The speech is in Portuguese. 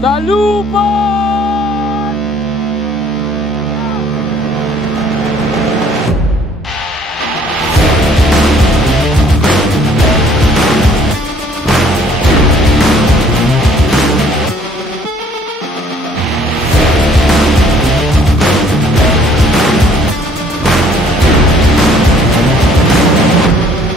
Da lupa!